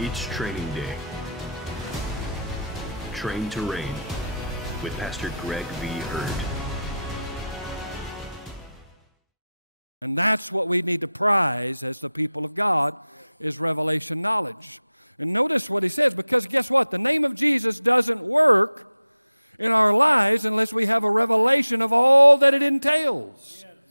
Each training day. Train to Reign with Pastor Greg V. Hurd.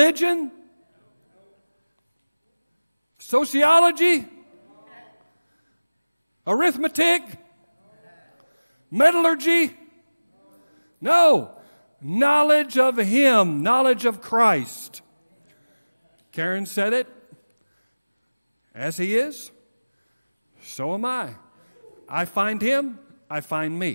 religion, sociology,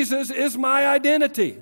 Jesus is my identity, est finis.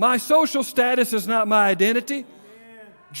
Quamquam saecula passant, non est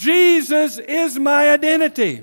finis. Non est finis. Non est finis.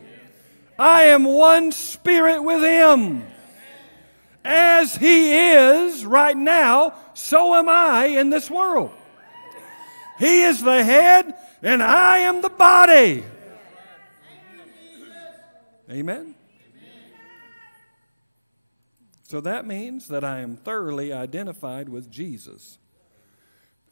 Non est finis. Non est finis. Non est finis. Non est finis.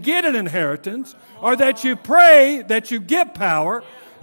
But if you pray, if you get faith,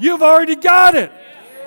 you already got it.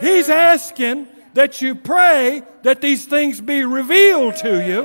He's asking if you pray that these things be revealed to you,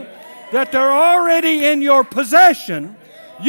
that they're already in your possession.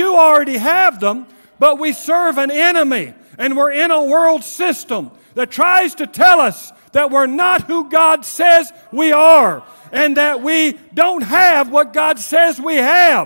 You already have them, but we serve an enemy to our inner world system that tries to tell us that we're not who God says we are, and that we don't have what God says we have.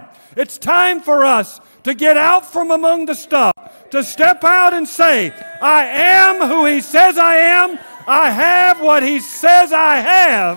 It's time for us to get out from among to step out and say, I am who he says I am, I am what he says I am.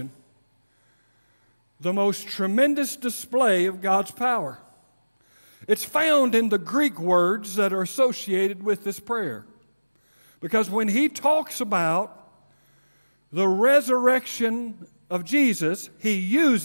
Da praguem estNetMos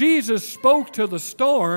Jesus spoke to the spirit,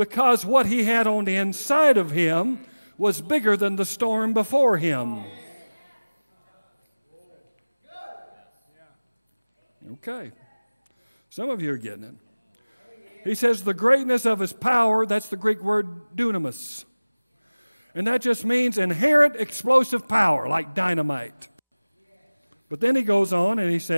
because what he said to was bigger than the before him. Because the greatness of the greatness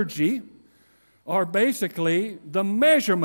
quod est hic est idem est hoc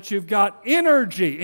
est hoc est hoc est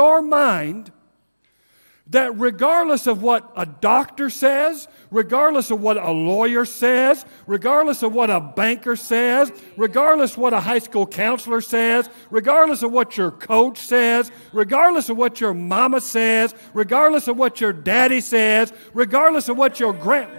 regardless of what Dr. says, regardless of what Norman says, regardless of what Peter says, regardless of what Pastor Jasper says, regardless of what your coach says, regardless of what your promise says, regardless of what your faith says, regardless of what your faith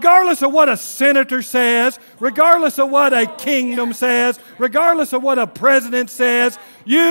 regardless of what a minister says, regardless of what a kingdom says, regardless of what a president says, you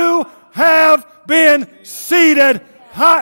have been seated Asus.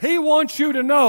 We want you to know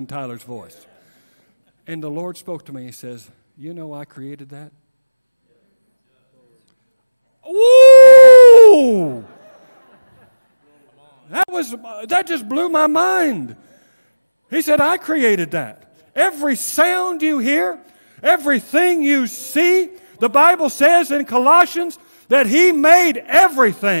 creator. Let him say to that can let him say to you see, the Bible says in Colossians, that he made everything,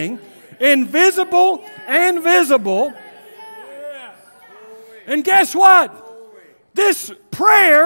invisible invisible. And guess what? This prayer,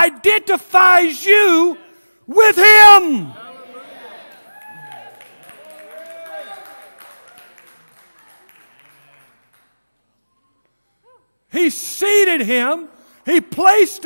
I just decide you, with the end.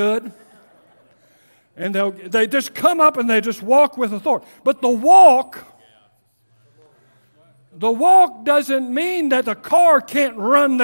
they take come and they just walk with the the doesn't mean that the can't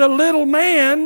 The little man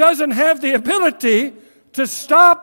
doesn't have the ability to stop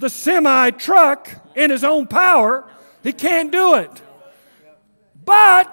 the semi truck in his own power. He can't do it. But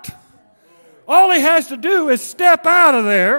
all you have to do is step out of there.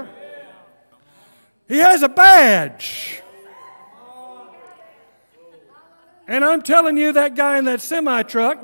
You have to fast. And I'm telling you that that in the semi truck,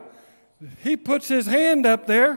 you put his hand up there,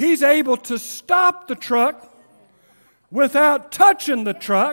he's able to stop the with all the touch in the truck.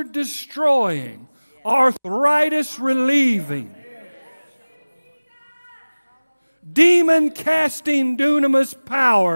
Even testing being a child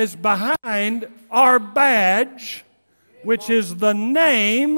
is our passion, which is the mercy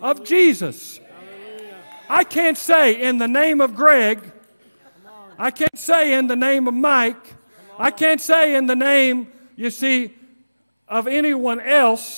of Jesus. I can't say in the name of grace. I can't say in the name of life. I can't say in the name of the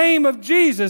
name of Jesus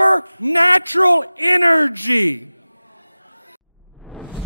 natural energy.